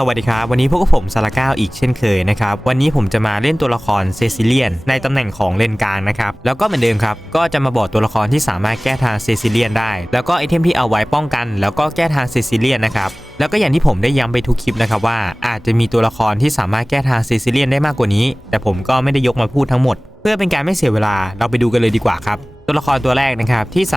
สวัสดีครับ วันนี้พวกผมซาราก้าอีกเช่นเคยนะครับ วันนี้ผมจะมาเล่นตัวละครเซซิเลียนในตำแหน่งของเลนกลางนะครับ แล้วก็เหมือนเดิมครับ ก็จะมาบอกตัวละครที่สามารถแก้ทางเซซิเลียนได้ แล้วก็ไอเทมที่เอาไว้ป้องกัน แล้วก็แก้ทางเซซิเลียนนะครับแล้วก็อย่างที่ผมได้ย้ำไปทุกคลิปนะครับว่าอาจจะมีตัวละครที่สามารถแก้ทางเซซิเลียนได้มากกว่านี้ แต่ผมก็ไม่ได้ยกมาพูดทั้งหมด เพื่อเป็นการไม่เสียเวลาเราไปดูกันเลยดีกว่าครับตัวละครตัวแรกนะครับที่ส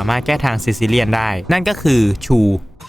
ามารถแก้ทางเซซิเลียนได้ นั่นก็คือชู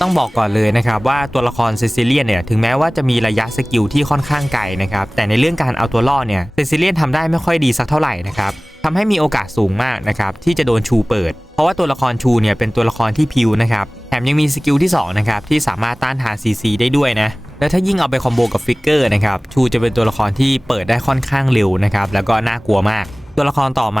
ต้องบอกก่อนเลยนะครับว่าตัวละครเซซิเลียนเนี่ยถึงแม้ว่าจะมีระยะสกิลที่ค่อนข้างไกลนะครับแต่ในเรื่องการเอาตัวรอดเนี่ยเซซิเลียนทำได้ไม่ค่อยดีสักเท่าไหร่นะครับทำให้มีโอกาสสูงมากนะครับที่จะโดนชูเปิด เพราะว่าตัวละครชูเนี่ยเป็นตัวละครที่พิวนะครับแถมยังมีสกิลที่สองนะครับที่สามารถต้านทาน CC ได้ด้วยนะแล้วถ้ายิ่งเอาไปคอมโบกับฟิกเกอร์นะครับชูจะเป็นตัวละครที่เปิดได้ค่อนข้างเร็วนะครับแล้วก็น่ากลัวมาก ตัวละครต่อม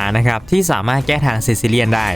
านะครับที่สามารถแก้ทางเซซิเลียนได้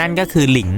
นั่นก็คือหลิง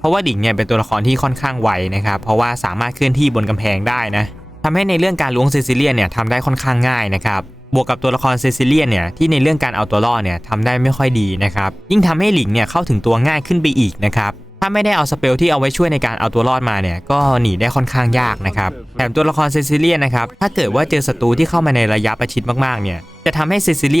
ราะว่าดิ่งเนี่ยเป็นตัวละครที่ค่อนข้างไวนะครับ เพราะว่าสามารถเคลื่อนที่บนกำแพงได้นะทำให้ในเรื่องการล้วงเซซิเลียนเนี่ยทำได้ค่อนข้างง่ายนะครับบวกกับตัวละครเซซิเลียนเนี่ยที่ในเรื่องการเอาตัวรอดเนี่ยทำได้ไม่ค่อยดีนะครับยิ่งทำให้หลิงเนี่ยเข้าถึงตัวง่ายขึ้นไปอีกนะครับถ้าไม่ได้เอาสเปลที่เอาไว้ช่วยในการเอาตัวรอดมาเนี่ยก็หนีได้ค่อนข้างยากนะครับแถมตัวละครเซซิเลียนนะครับถ้าเกิดว่าเจอศัตรูที่เข้ามาในระยะประชิดมากๆเนี่ยจะทำให้เซซิเลี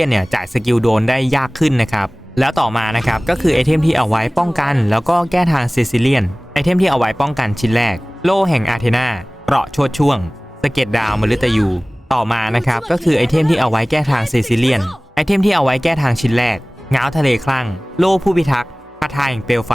ยนเนี่ยจ่ายสกิลโดนได้ยากขึ้นนะครับ แล้วต่อมานะครับก็คือไอเทมที่เอาไว้ป้องกัน แล้วก็แก้ทางเซซิเลียนไอเทมที่เอาไว้ป้องกันชิ้นแรก โล่แห่งอาเทนาเปราะชดช่วงสเก็ตดาวมฤตยู ต่อมานะครับก็คือไอเทมที่เอาไว้แก้ทางเซซิเลียนไอเทมที่เอาไว้แก้ทางชิ้นแรกเงาทะเลคลั่ง โล่ผู้พิทักษ์คาถาแห่งเปลวไฟ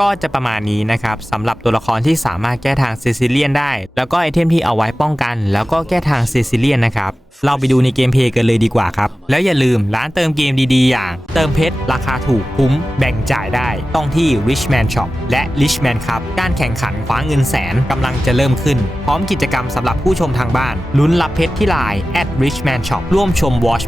ก็จะประมาณนี้นะครับสำหรับตัวละครที่สามารถแก้ทางเซซิเลียนได้ แล้วก็ไอเทมที่เอาไว้ป้องกัน แล้วก็แก้ทางเซซิเลียนนะครับ เราไปดูในเกมเพลย์กันเลยดีกว่าครับ แล้วอย่าลืมร้านเติมเกมดีๆ อย่าง เติมเพชรราคาถูกคุ้มแบ่งจ่ายได้ต้องที่ Richman Shop และ Richman ครับการแข่งขันคว้าเงินแสนกำลังจะเริ่มขึ้น พร้อมกิจกรรมสำหรับผู้ชมทางบ้านลุ้นรับเพชรที่ไลน์ at Richman Shop ร่วมชม Watch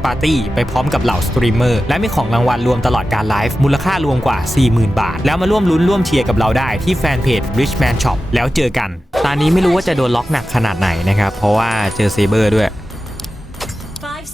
Party ไปพร้อมกับเหล่าสตรีมเมอร์และมีของรางวัลรวมตลอดการไลฟ์มูลค่ารวมกว่า 40,000 บาท แล้วมาร่วมลุ้นร่วมเชียร์กับเราได้ที่แฟนเพจ Richman Shop แล้วเจอกัน ตอนนี้ไม่รู้ว่าจะโดนล็อกหนักขนาดไหนนะครับ เพราะว่าเจอเซเบอร์ด้วย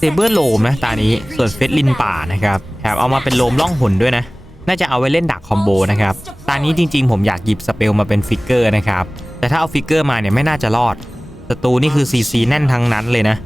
เซเบอร์โลมนะตานี้ส่วนเฟสลินป่านะครับแถมเอามาเป็นโลมล่องหนด้วยนะ น่าจะเอาไว้เล่นดักคอมโบนะครับตานี้จริง ๆ ผมอยากหยิบสเปลมาเป็นฟิกเกอร์นะครับแต่ถ้าเอาฟิกเกอร์มาเนี่ยไม่น่าจะรอดศัตรูนี่คือซีซีแน่นทั้งนั้นเลยนะ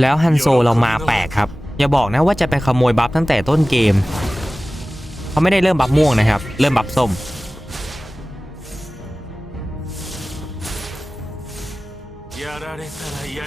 แล้วฮันโซเรามาแปลกครับ อย่าบอกนะว่าจะไปขโมยบัฟตั้งแต่ต้นเกมเขาไม่ได้เริ่มบัฟม่วงนะครับ เริ่มบัฟส้ม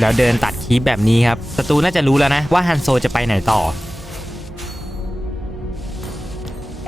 แล้วเดินตัดคีบแบบนี้ครับศัตรูน่าจะรู้แล้วนะว่าฮันโซจะไปไหนต่อ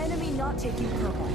Enemy not taking purple.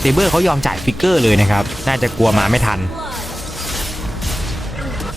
เซเบอร์เขายอมจ่ายฟิกเกอร์เลยนะครับ น่าจะกลัวมาไม่ทัน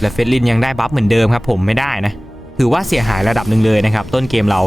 และเฟรลินยังได้บัฟเหมือนเดิมครับ ผมไม่ได้นะ ถือว่าเสียหายระดับหนึ่งเลยนะครับ ต้นเกมเรา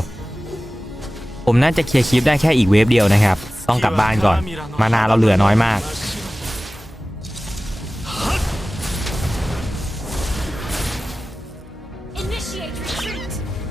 ผมน่าจะเคลียร์คลิปได้แค่อีกเวฟเดียวนะครับ ต้องกลับบ้านก่อน มานาเราเหลือน้อยมาก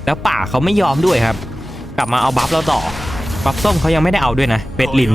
แล้วป่าเขาไม่ยอมด้วยครับ กลับมาเอาบัฟเราต่อบัฟส้มเขายังไม่ได้เอาด้วยนะเฟรลิน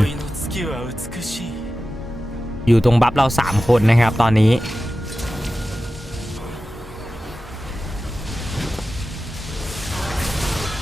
อยู่ตรงบัฟเรา 3 คนนะครับตอนนี้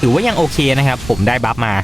ถือว่ายังโอเคนะครับ ผมได้บัฟมา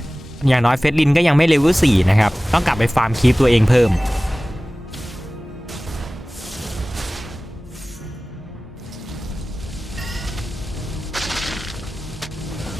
อย่างน้อยเฟสลินก็ยังไม่เลเวล4นะครับ ต้องกลับไปฟาร์มคีปตัวเองเพิ่ม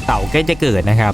เต่าใกล้จะเกิดนะครับ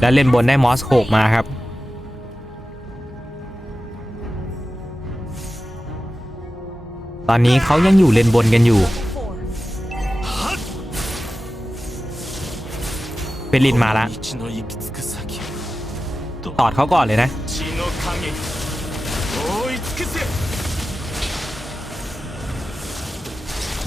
แล้วเล่นบนได้มอสโคกมาครับ ตอนนี้เขายังอยู่เลนบนกันอยู่ four. เฟลินมาละตอดเขาก่อนเลยนะ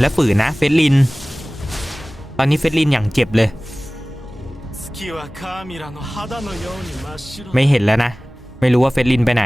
และฝืนนะเฟสลิน ตอนนี้เฟสลินอย่างเจ็บเลย ไม่เห็นแล้วนะ ไม่รู้ว่าเฟสลินไปไหน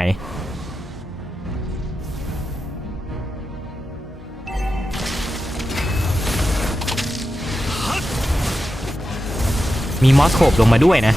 มีมอสโคบลงมาด้วยนะ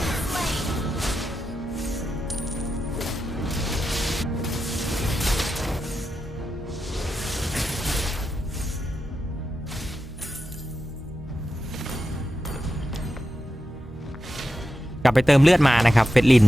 ับไปเติมเลือดมานะครับเฟดลิน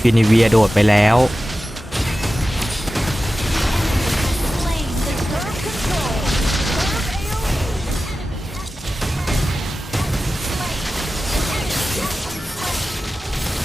ฟินิเวียโดดไปแล้ว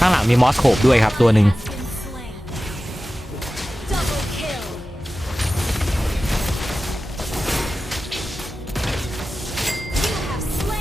ข้างหลังมีมอสโคบด้วยครับตัวหนึ่ง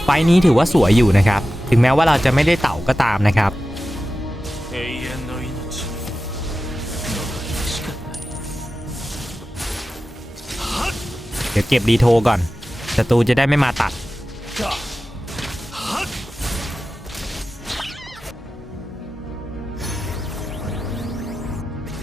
ไฟนี้ถือว่าสวยอยู่นะครับ ถึงแม้ว่าเราจะไม่ได้เต่าก็ตามนะครับเดี๋ยวเก็บดีโทก่อนศัตรูจะได้ไม่มาตัด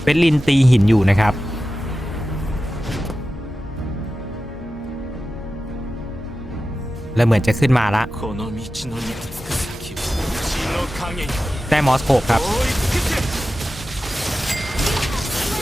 เป็นลินตีหินอยู่นะครับ และเหมือนจะขึ้นมาละได้มอสโคบครับ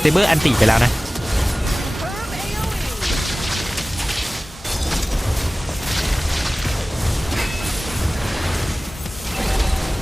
เซเบอร์อันตีไปแล้วนะ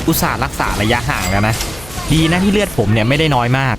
อุตส่าห์รักษาระยะห่างแล้วนะ ดีนะที่เลือดผมเนี่ยไม่ได้น้อยมาก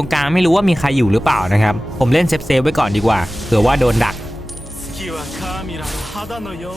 รงกลางไม่รู้ว่ามีใครอยู่หรือเปล่านะครับ ผมเล่นเซฟเซฟไว้ก่อนดีกว่าเผื่อว่าโดนดัก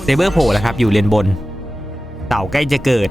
เซเบอร์โผล่แล้วครับอยู่เลนบน เต่าใกล้จะเกิด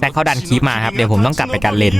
แซคเขาดันคีปมาครับ เดี๋ยวผมต้องกลับไปการเลน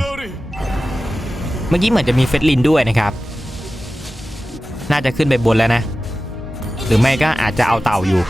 เมื่อกี้เหมือนจะมีเฟสลินด้วยนะครับ น่าจะขึ้นไปบนแล้วนะ หรือไม่ก็อาจจะเอาเต่าอยู่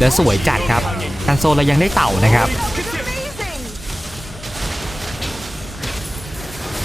แล้วสวยจัดครับทันโซเรายังได้เต่านะครับ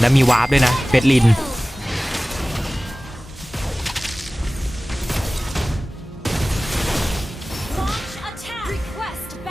แล้วมีวาร์ปด้วยนะเฟสลิน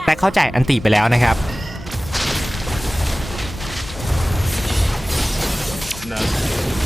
แต่เข้าใจอันติไปแล้วนะครับ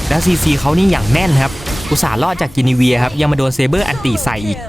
แล้วซีซีเขานี่อย่างแน่นครับ อุตส่าห์รอดจากกินิเวียครับ ยังมาโดนเซเบอร์อันติใส่อีก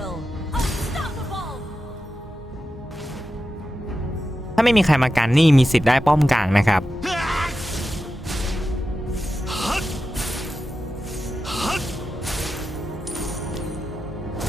าไม่มีใครมากันนี่มีสิทธิ์ได้ป้อมกลางนะครับ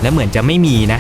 และเหมือนจะไม่มีนะ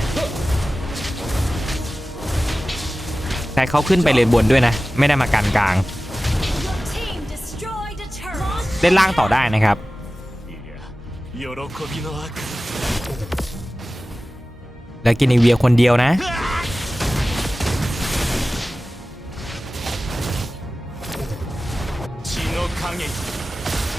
แต่เขาขึ้นไปเลยบนด้วยนะ ไม่ได้มากันกลาง เล่นล่างต่อได้นะครับ และกินเวียคนเดียวนะ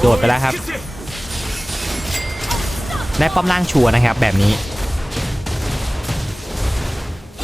โดดไปแล้วครับ 覆い尽くせ ได้ป้อมล่างชัวร์นะครับ แบบนี้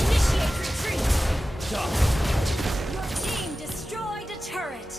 Initiate retreat. Your team destroyed a turret.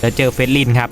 แล้วเจอเฟสลินครับ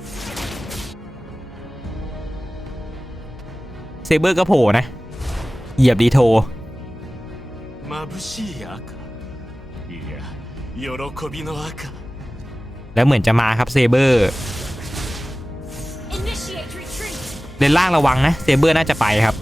เซเบอร์ก็โผล่นะ เหยียบดีโท 眩しい赤いや喜びの赤 แล้วเหมือนจะมาครับเซเบอร์เลนล่างระวังนะเซเบอร์น่าจะไปครับ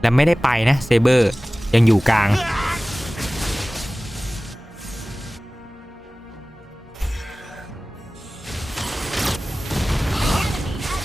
และไม่ได้ไปนะเซเบอร์ยังอยู่กลาง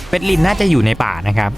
เป็ดลินน่าจะอยู่ในป่านะครับ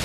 โ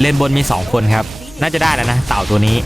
เล่นบนมี 2 คนครับ น่าจะได้แล้วนะเต่าตัวนี้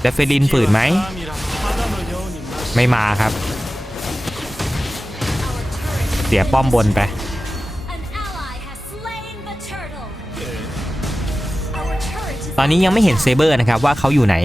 เดฟเฟดินฝืนไหม ไม่มาครับ เสียป้อมบนไป ตอนนี้ยังไม่เห็นเซเบอร์นะครับว่าเขาอยู่ไหน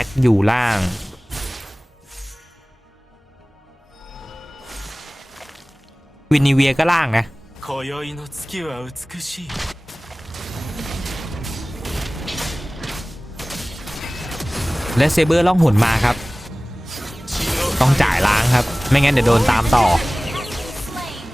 ท็กอยู่ล่างวินิเวียก็ล่างนะและเซเบอร์ล่องหุ่นมาครับ ต้องจ่ายล้างครับ ไม่งั้นเดี๋ยวโดนตามต่อ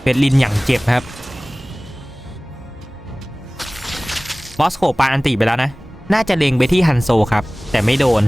เป็ดลินอย่างเจ็บครับมอสโกปาอันติไปแล้วนะ น่าจะเล็งไปที่ฮันโซครับ แต่ไม่โดน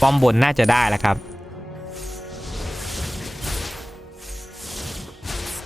ป้อมบนน่าจะได้แล้วครับ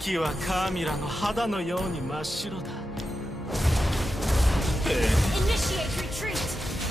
月はカーミラの肌のように真っ白だ Initiate retreat.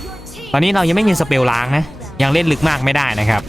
Your team ตอนนี้เรายังไม่มีสเปลล้างนะ ยังเล่นลึกมากไม่ได้นะครับ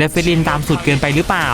เลฟเฟลินตามสุดเกินไปหรือเปล่า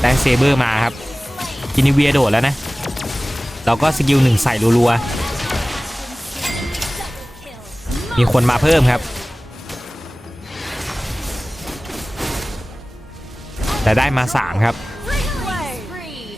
แด้เซเบอร์มาครับ กินิเวียโดดแล้วนะ เราก็สกิลหนึ่งใส่รัวๆ มีคนมาเพิ่มครับ แต่ได้มาสามครับ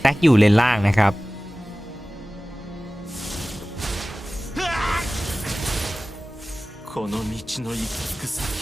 แท็กอยู่เลนล่างนะครับ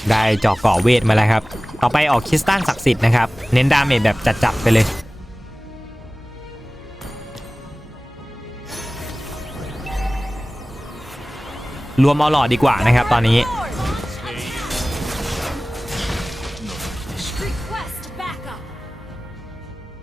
ได้จอกเกาะเวทมาแล้วครับ ต่อไปออกคริสตัลศักดิ์สิทธิ์นะครับ เน้นดาเมจแบบจัดๆไปเลย รวมเอาหลอดดีกว่านะครับตอนนี้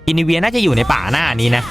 อินิเวียน่าจะอยู่ในป่าหน้านี้นะ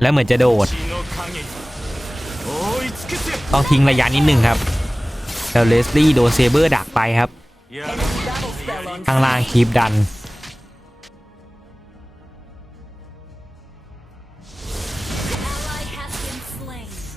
แล้วเหมือนจะโดด ต้องทิ้งระยะนิดหนึ่งครับ แล้เลสลี่โดนเซเบอร์ดักไปครับข้างล่างคีบดัน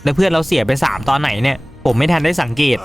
แล้วเพื่อนเราเสียไป 3 ตอนไหนเนี่ย ผมไม่ทันได้สังเกต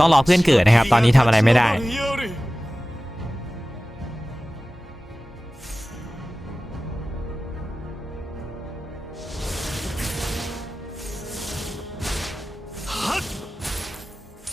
ต้องรอเพื่อนเกิดนะครับ ตอนนี้ทำอะไรไม่ได้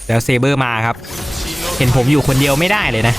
แล้วเซเบอร์มาครับ เห็นผมอยู่คนเดียวไม่ได้เลยนะ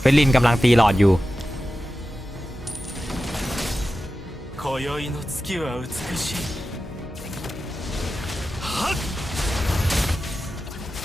เฟลินกำลังตีหลอดอยู่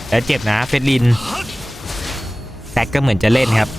แล้วเจ็บนะเฟลินแซกก็เหมือนจะเล่นครับ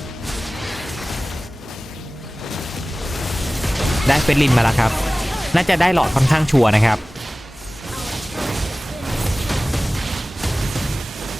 ได้เฟลินมาแล้วครับ น่าจะได้หลอดค่อนข้างชัวนะครับ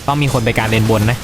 ต้องมีคนไปการเลนบนนะ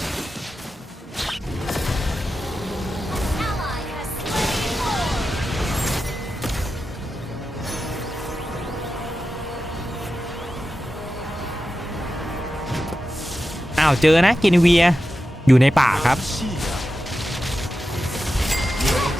อ้าวเจอนะกินเวียอยู่ในป่าครับ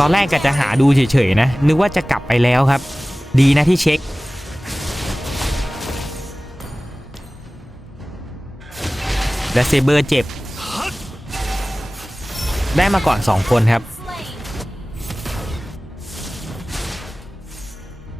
ตอนแรกก็จะหาดูเฉยๆนะ นึกว่าจะกลับไปแล้วครับ ดีนะที่เช็ค และเซเบอร์เจ็บ ได้มาก่อน 2 คนครับ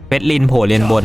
เฟสลินโผล่เลนบน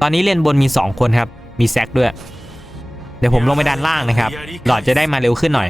ตอนนี้เลนบนมี 2 คนครับ มีแซกด้วย เดี๋ยวผมลงไปด้านล่างนะครับ หลอดจะได้มาเร็วขึ้นหน่อย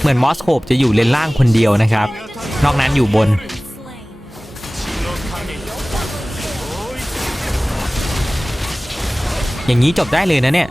เหมือนมอสโคบจะอยู่เลนล่างคนเดียวนะครับ นอกนั้นอยู่บน อย่างนี้จบได้เลยนะเนี่ย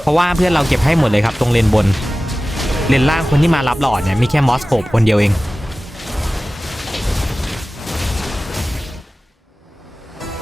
เพราะว่าเพื่อนเราเก็บให้หมดเลยครับ ตรงเลนบน เลนล่างคนที่มารับหลอดเนี่ยมีแค่มอสโคบคนเดียวเอง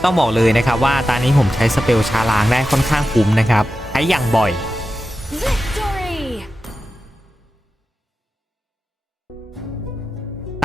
ต้องบอกเลยนะครับว่าตอนนี้ผมใช้สเปลชาลางได้ค่อนข้างคุ้มนะครับใช้อย่างบ่อย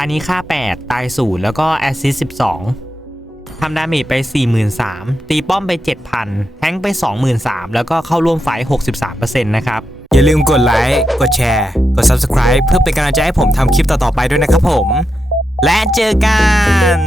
ตอนนี้ค่า 8 ตาย0แล้วก็แอสซิส12ทำดาเมจไป 43,000 ตีป้อมไป 7,000 แทงค์ไป 23,000 แล้วก็เข้าร่วมไฟท์63%นะครับ อย่าลืมกดไลค์ กดแชร์ กด Subscribe เพื่อเป็นกำลังใจให้ผมทำคลิปต่อ ๆ ไปด้วยนะครับผม และเจอกัน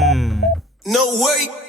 No way.